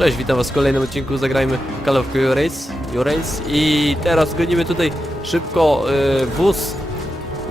Cześć, witam was w kolejnym odcinku Zagrajmy Call of Your Race, Race i teraz gonimy tutaj szybko y, wóz,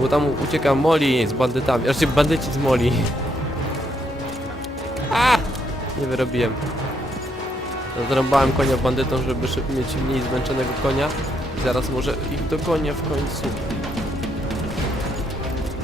bo tam ucieka Molly z bandytami, znaczy bandyci z Molly. A! Nie wyrobiłem. Zarąbałem konia bandytom, żeby mieć mniej zmęczonego konia i zaraz może ich dogonię w końcu.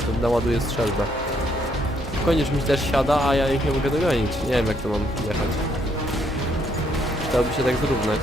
To Naładuję strzelbę. Koń mi też siada, a ja ich nie mogę dogonić. Nie wiem jak to mam jechać. Chciałoby się tak zrównać.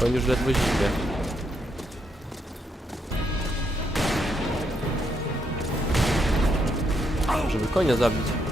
Koń już ledwo zimie. Żeby konia zabić.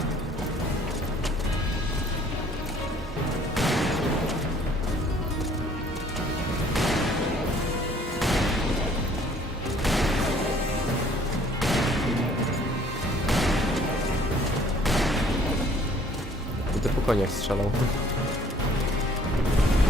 Będę po koniach strzelał.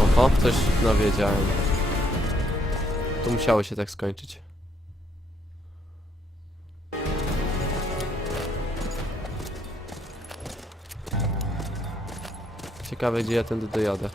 Oho, coś no wiedziałem. To musiało się tak skończyć. Ciekawe gdzie ja tędy dojadę.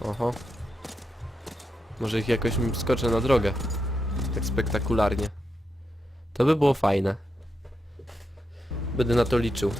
Oho. Może ich jakoś mi skoczę na drogę. Tak spektakularnie. To by było fajne. Będę na to liczył.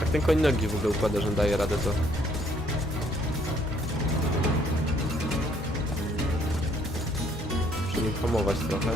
Jak ten koń nogi w ogóle układa, że daje radę to. Muszę nim hamować trochę.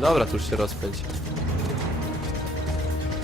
Dobra, tu już się rozpędź.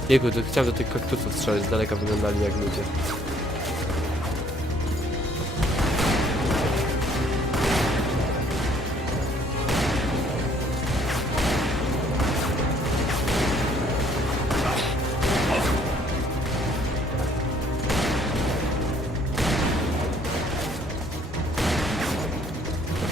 Jego, to chciałem do tych kaktusów strzelać, z daleka wyglądali jak ludzie.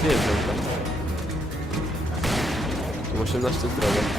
Bramka? Mam 18 zdrowia.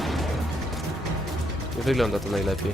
Wygląda to najlepiej.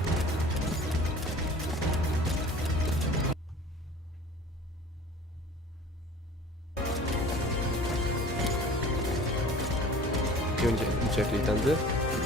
Będzie uciekli tędy?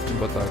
Chyba tak.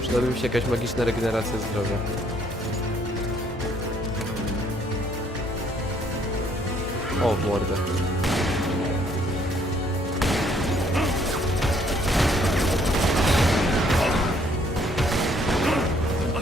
Przydałaby mi się jakaś magiczna regeneracja zdrowia. O, mordę.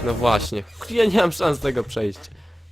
No właśnie. Ja nie mam szans tego przejść.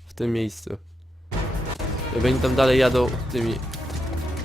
W tym miejscu. Jak oni tam dalej jadą tymi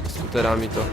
skuterami, to...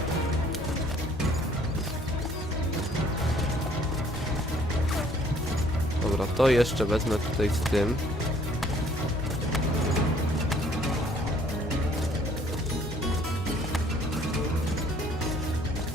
Dobra, to jeszcze wezmę tutaj z tym.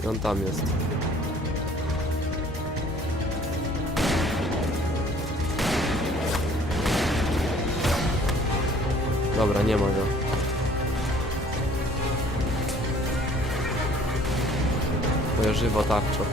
I on tam jest. Dobra, nie ma go. Moja żywa tarcza.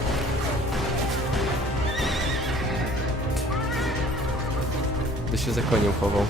Gdy się za koniem chował.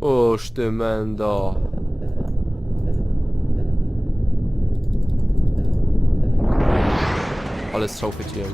Uż ty mendo. Ale strzał chyciłem.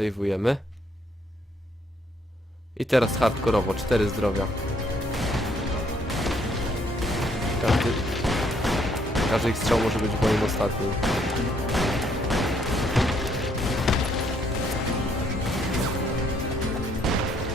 Sejwujemy. I teraz hardkorowo, 4 zdrowia. Każdy... Każdy ich strzał może być moim ostatnim.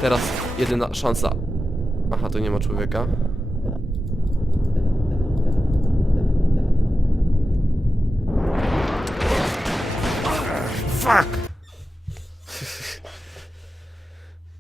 Teraz jedyna szansa. Aha, tu nie ma człowieka.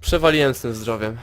Przewaliłem z tym zdrowiem.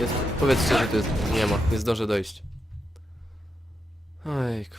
Jest, powiedzcie, że to jest... Nie ma, nie zdążę dojść. Ojku.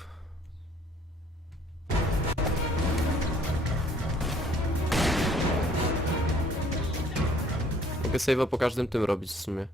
Mogę save'a po każdym tym robić w sumie.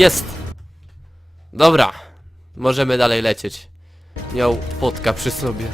Jest! Dobra. Możemy dalej lecieć. Miał potka przy sobie.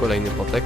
Kolejny potek.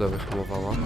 Coś muza wyhamowała.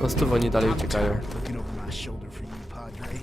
No stów oni dalej uciekają. of looking over my shoulder for you, Padre.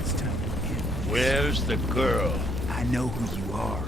It's time to end. Where's the girl? I know who you are.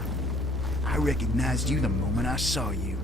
I recognized you the moment I saw you.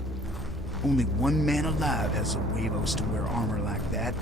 Only one man alive has the huevos to wear armor like that.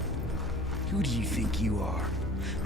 Who do you think you are?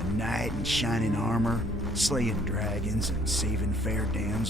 A knight in shining armor, slaying dragons and saving fair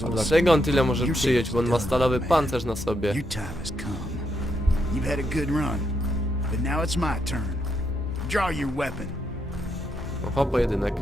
A dlaczego on tyle może przyjąć, bo on ma stalowy pancerz na sobie? Your time has come. You've had a good run, but now it's my turn. Draw your weapon. Oho, pojedynek.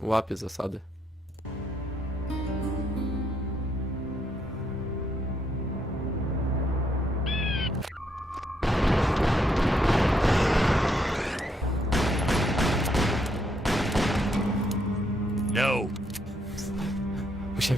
Łapie zasady.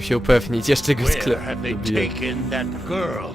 Się upewnić, jeszcze go Where sklep. have they taken that girl?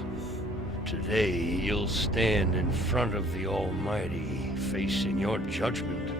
Today you'll stand in front of the Almighty, facing your judgment.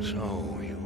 So you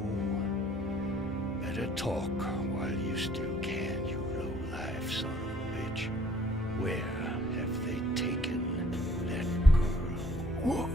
better talk while you still can, you low-life son of a bitch. Where have they taken that girl?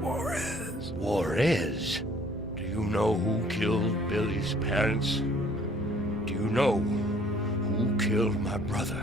Juarez. Juarez? Do you know who killed Billy's parents? Do you know who killed my brother?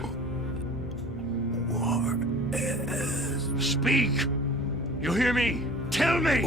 Juarez. Speak! You hear me? Tell me!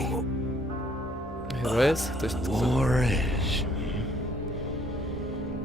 Hero jest? Ktoś tu chce... Juarez.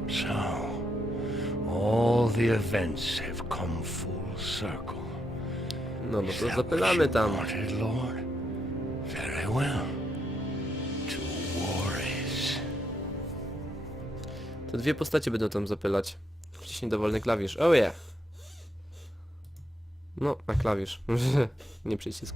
So, all the events have come full circle. No, no Is to that zapylamy what tam. Wanted, Lord? Very well. Te dwie postacie będą tam zapylać. Wciśnij dowolny klawisz. Oh yeah! No, na klawisz. Nie przycisk.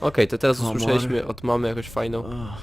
Okej, to teraz usłyszeliśmy od mamy jakąś fajną Oh,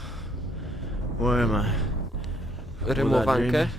where am I? rymowankę. dreaming?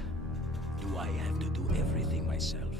Do I have to do everything myself?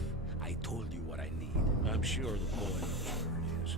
I told you what I need. I'm sure the boy knows where it is.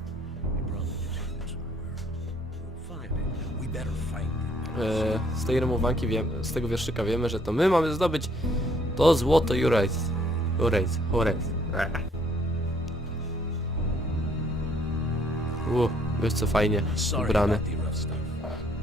He probably just hid it somewhere. We'll find it. We better find it. E, z tej rymowanki wiem, z tego wierszyka wiemy, że to my mamy zdobyć to złoto Jurejs. Jurejs, Jurejs. U, wiesz co fajnie stuff.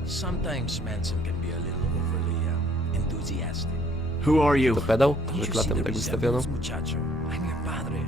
Sometimes Manson can be a little overly uh, enthusiastic. Who are you? To pedał? Don't Że you see klatem the tak wystawiono? I'm your padre.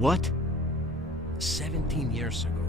What? 17 years ago,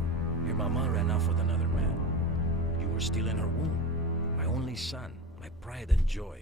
your mama ran off with another man. You were still in her womb. My only son, my pride and joy.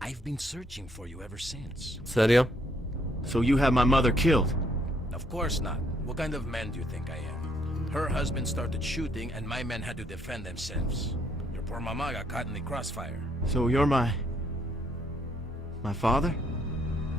I've been searching for you ever since. Serio? So you have my mother killed? Of course not. What kind of man do you think I am? Her husband started shooting, and my men had to defend themselves. Your poor mama got caught in the crossfire. So you're my... My father?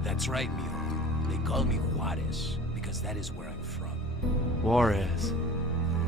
That's right, Mio. They call me Juarez because that is where I'm from. Juarez.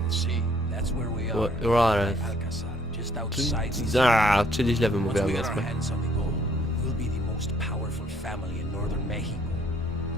See, that's where we are. Juarez. Alcazar, just outside. these Za, czyli źle Once wymówiłem get nazwę. hands on the gold, we'll be the most powerful family in northern Mexico.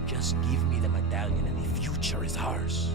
Just give me the medallion and the future is ours.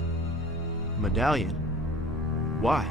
Medallion? Why?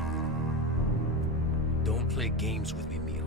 Don't play games with me, Mio.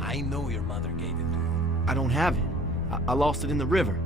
I know your mother gave it to you. I don't have it. I, I lost it in the river.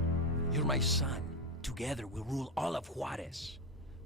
You're my son. Together we'll rule all of Juarez.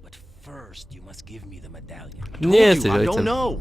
But first, you must give me the medallion. Nie Told you, I don't know.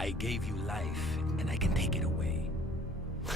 I gave you life, and I can take it away.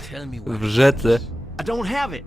Tell me what. W. I don't have it.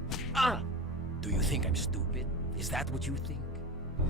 Do you think I'm stupid? Is that what you think?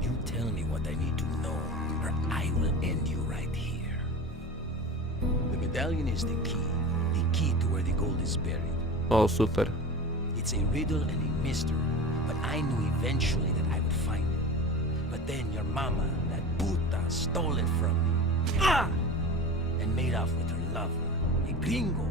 You tell me what I need to know, or I will end you right here. The medallion is the key, the key to where the gold is buried. Oh, super. It's a riddle and a mystery, but I knew eventually that I would find it. But then your mama, that puta, stole it from me. Ah! And made off with her lover, a gringo,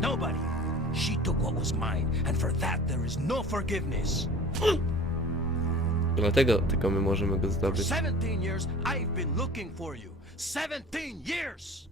nobody. She took what was mine, and for that there is no forgiveness. Dlatego tylko my możemy go For zdobyć. 17 years, I've been looking for you. 17 years!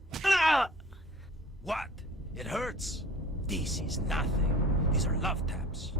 What? It hurts. This is nothing. These are love taps.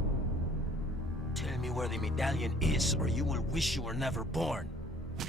Tell me where the medallion is, or you will wish you were never born.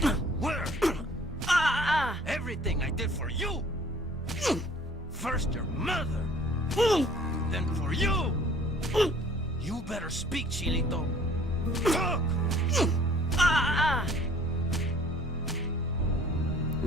Where? Everything I did for you! First your mother, then for you! You better speak, Chilito. Talk!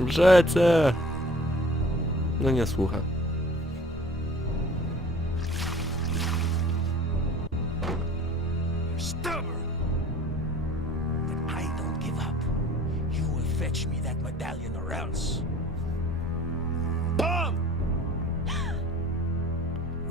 Rzece! No nie słucha.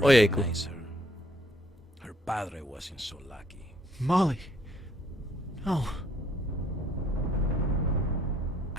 Ojejku. Her. Her padre wasn't so lucky. Molly. No.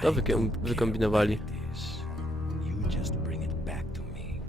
To I wykom- wykombinowali. what. You just bring it back to me.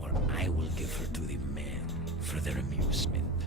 Or I will give her to the men for their amusement.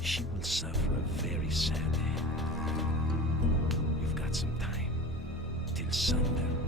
She will suffer a very sad end. You've got some time. Till sundown.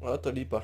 O, to lipa.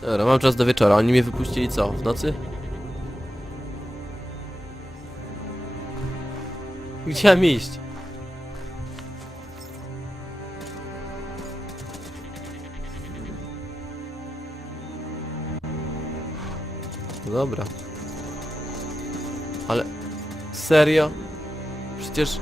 Dobra, mam czas do wieczora. Oni mnie wypuścili co? W nocy? Gdzie mam iść? No Dobra. Ale... Serio? Przecież...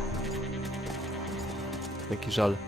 Jaki żal.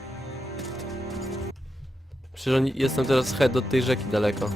Przecież oni, jestem teraz head od tej rzeki daleko.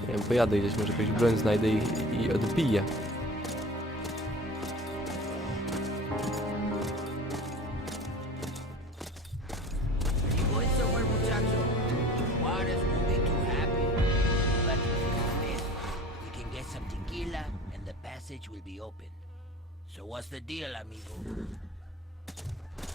Nie wiem, pojadę gdzieś, może jakąś broń znajdę i, i odbiję.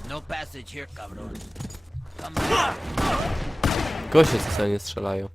No here. Goście sobie nie strzelają.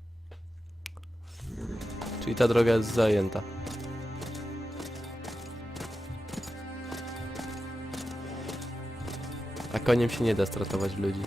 Czyli ta droga jest zajęta. A koniem się nie da stratować ludzi.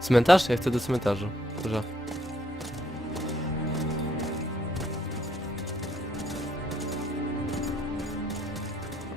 Cmentarz? Ja chcę do cmentarzu. Dobrze.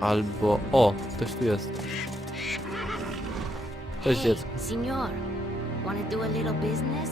Albo... O! Ktoś tu jest. Cześć dziecko. Senor, want to do a little business?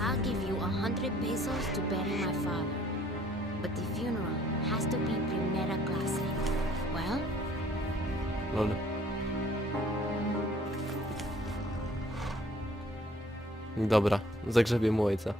I'll give you a hundred pesos to bury my father. But the funeral has to be primera clase. Well, Lol. Dobra, zagrzebię mu ojca.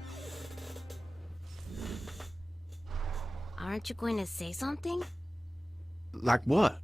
aren't you going to say something? Like what?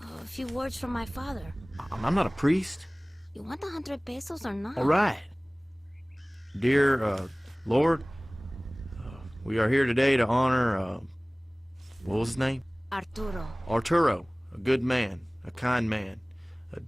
A few words from my father. I'm not a priest. You want the hundred pesos or not? All right. Dear uh, Lord, uh, we are here today to honor, uh, what was his name? Arturo. Arturo, a good man, a kind man, a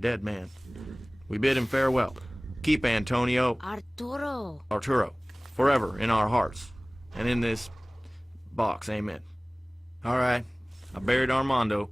dead man. We bid him farewell. Keep Antonio, Arturo. Arturo, forever in our hearts and in this box. Amen. All right. I buried Armando.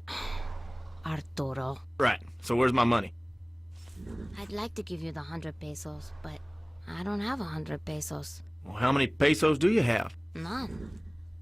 Arturo. Right. So where's my money? I'd like to give you the hundred pesos, but I don't have a hundred pesos. Well, how many pesos do you have? None.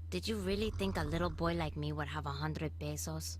Did you really think a little boy like me would have a hundred pesos?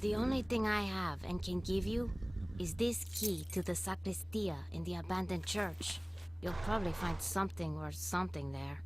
The only thing I have and can give you is this key to the sacristia in the abandoned church. You'll probably find something worth something there.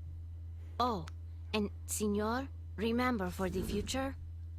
Oh, and senor, remember for the future,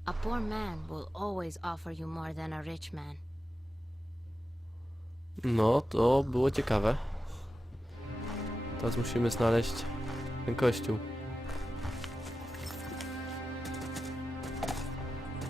a poor man will always offer you more than a rich man. No, to było ciekawe. Teraz musimy znaleźć ten kościół.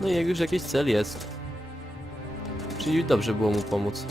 No i jak już jakiś cel jest. Czyli dobrze było mu pomóc.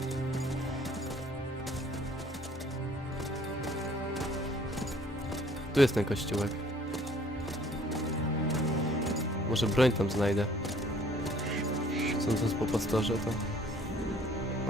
Tu jest ten kościółek. Może broń tam znajdę. Sądząc po pastorze to...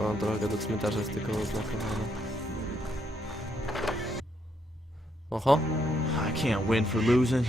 O, droga do cmentarza jest tylko oznakowana. Oho, I can't win for losing.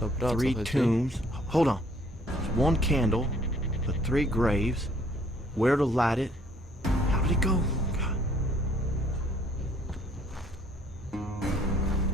dobra, Three tombs. Hold on. There's one candle, but three graves. Where to light it? How did it go? God.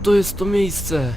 To jest to miejsce!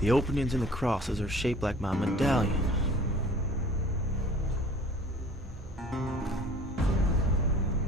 The openings in the crosses are shaped like my medallion.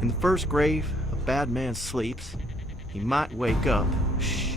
In the first grave, a bad man sleeps. He might wake up. Shh.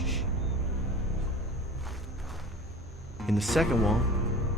In the second one,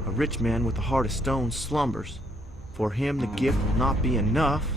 a rich man with a heart of stone slumbers. For him, the gift will not be enough.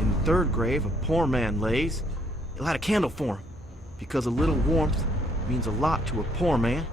In the third grave, a poor man lays. Light a candle for him because a little warmth means a lot to a poor man.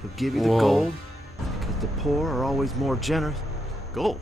He'll give you the gold because the poor are always more generous. Gold.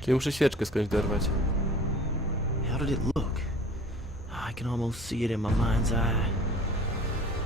Czyli muszę świeczkę skądś dorwać. How did it look? I can almost see it in my mind's eye.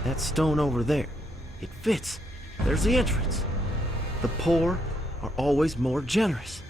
That stone over there. It fits. There's the entrance. The poor are always more generous.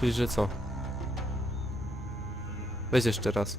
Czyli, że co? Weź jeszcze raz.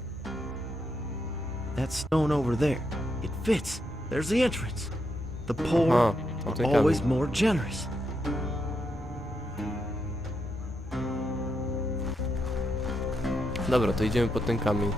That stone over there. It fits. There's the entrance. The poor Aha, are always more generous. Dobra, to idziemy pod ten kamień.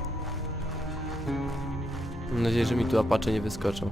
Mam nadzieję, że mi tu apacze nie wyskoczą.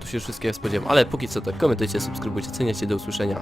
Tu się już wszystkiego spodziewam, ale póki co to komentujcie, subskrybujcie, ceniacie, do usłyszenia.